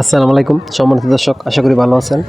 আসসালামু আলাইকুম। সম্মানিত দর্শক, আশা করি ভালো আছেন।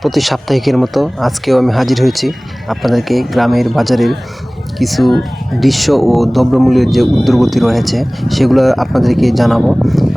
প্রতি সাপ্তাহিকের মতো আজকেও আমি হাজির হয়েছি আপনাদেরকে গ্রামের বাজারের কিছু দৃশ্য ও দ্রব্যমূল্যের যে উদ্যোগতি রয়েছে, সেগুলো আপনাদেরকে জানাব।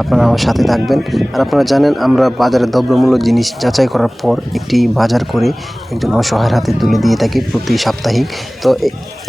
আপনারা আমার সাথে থাকবেন। আর আপনারা জানেন, আমরা বাজারের দ্রব্যমূল্য জিনিস যাচাই করার পর একটি বাজার করে একজন অসহায়ের হাতে তুলে দিয়ে থাকি প্রতি সাপ্তাহিক। তো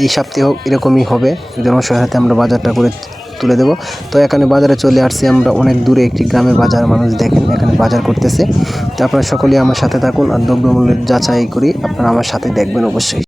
এই সপ্তাহেও এরকমই হবে। একজন অসহায়ের হাতে আমরা বাজারটা করে তুলে দেবো। তো এখানে বাজারে চলে আসছি আমরা অনেক দূরে একটি গ্রামের বাজার মানুষ দেখেন এখানে বাজার করতেছে। তো আপনারা সকলেই আমার সাথে থাকুন আর দ্রব্যমূল্যের যাচাই করি আপনারা আমার সাথে দেখবেন অবশ্যই।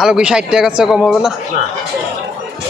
আলু কি ষাট টাকার চেয়ে কম হবে না?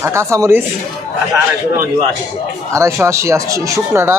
আর কাঁচামরিচ? আচ্ছা আড়াইশো টাকা আশি। আসছি শুকনাটা?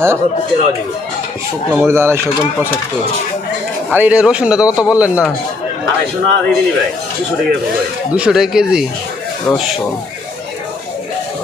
হ্যাঁ? টাকা শুকনো মরিচ আড়াইশো কম পঁচাত্তর। আর এটা রসুনটা তো কত বললেন না? টাকা দুশো টাকা কেজি? রসুন।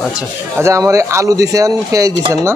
আচ্ছা। আচ্ছা আমার আলু দিছেন পেঁয়াজ দিছেন না?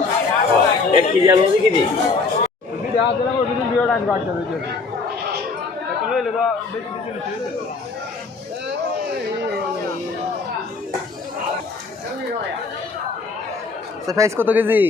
আলু দিয়ে কত কেজি?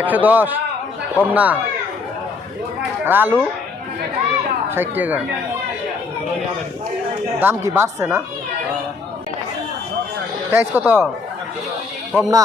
একশো দশ কম না। আর আলু? ষাট টাকা। দাম কি বাড়ছে না? প্রাইস কত? কম না।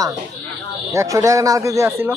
একশো টাকা না কেজি আসছিল।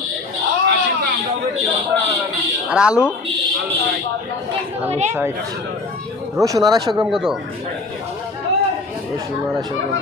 আর আলু? আলু ষাট। রসুন আড়াইশো গ্রাম কত? রসুন আড়াইশো গ্রাম।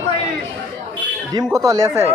ডিম কত আলি আছে?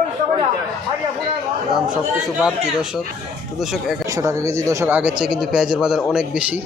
দাম সব কিছু বাড়তি দর্শক। তো দর্শক একশো টাকা কেজি দর্শক, আগের চেয়ে কিন্তু পেঁয়াজের বাজার অনেক বেশি।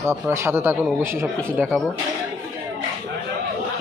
তো আপনারা সাথে থাকুন, অবশ্যই সব কিছু দেখাবো।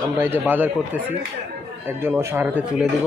আমরা এই যে বাজার করতেছি। একজন অসহায় হাতে তুলে দিব।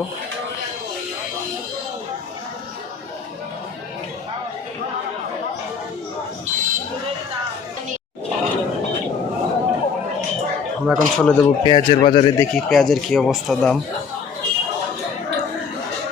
আমরা এখন চলে দেবো পেঁয়াজের বাজারে দেখি পেঁয়াজের কি অবস্থা দাম।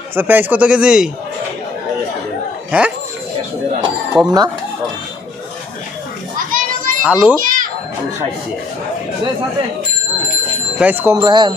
আচ্ছা পেঁয়াজ কত কেজি? হ্যাঁ? কম না? আলু? প্রাইস কম রাখেন।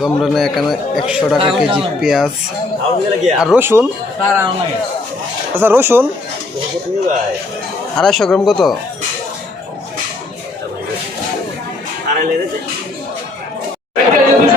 তোমরা না এখানে একশো টাকা কেজি পেঁয়াজ আর রসুন? আচ্ছা রসুন? আড়াইশো গ্রাম কত?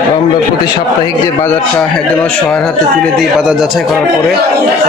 তো আমরা প্রতি সাপ্তাহিক যে বাজারটা একজন সহায়ের হাতে তুলে দিই বাজার যাচাই করার পরে,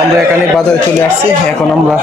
আমরা এখানে বাজারে চলে আসছি। এখন আমরা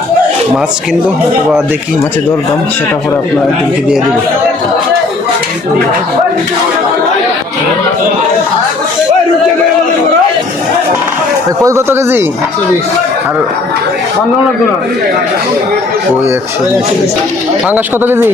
মাছ কিনবো, অথবা দেখি মাছের দর দাম সেটা পরে আপনার দিয়ে দেবো। কই কত কেজি? আর ওই একশো। পাঙ্গাস কত কেজি?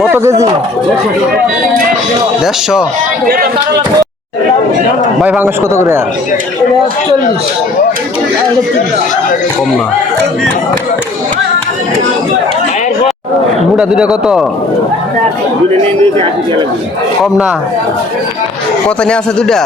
কত কেজি? দেড়শো? ভাই পাঙ্গাস কত করে? কম না। মুটা দুটা কত? কম না। কত নিয়ে আছে দুটা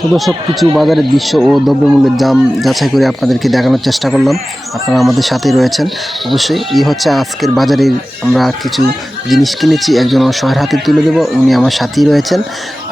তো দর্শক, কিছু বাজারের দৃশ্য ও দ্রব্যমূল্যের দাম যাচাই করে আপনাদেরকে দেখানোর চেষ্টা করলাম। আপনারা আমাদের সাথেই রয়েছেন। অবশ্যই এই হচ্ছে আজকের বাজারের আমরা কিছু জিনিস কিনেছি, একজন অসহায়ের হাতে তুলে দেবো, উনি আমার সাথেই রয়েছেন।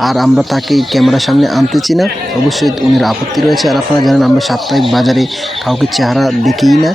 আর আমরা তাকে ক্যামেরার সামনে আনতেছি না। অবশ্যই উনির আপত্তি রয়েছে। আর আপনারা জানেন, আমরা সাপ্তাহিক বাজারে কাউকে চেহারা দেখেই না।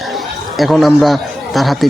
এখন আমরা তার হাতে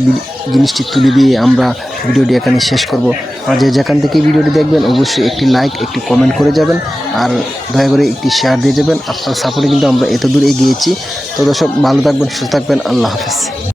জিনিসটি তুলে দিয়ে আমরা ভিডিওটি এখানে শেষ করব। আর যে যেখান থেকে ভিডিওটি দেখবেন, অবশ্যই একটি লাইক একটি কমেন্ট করে যাবেন আর দয়া করে একটি শেয়ার দিয়ে যাবেন। আপনার সাপোর্টে কিন্তু আমরা এত দূর এগিয়েছি। তো দর্শক, ভালো থাকবেন, সুস্থ থাকবেন। আল্লাহ হাফেজ।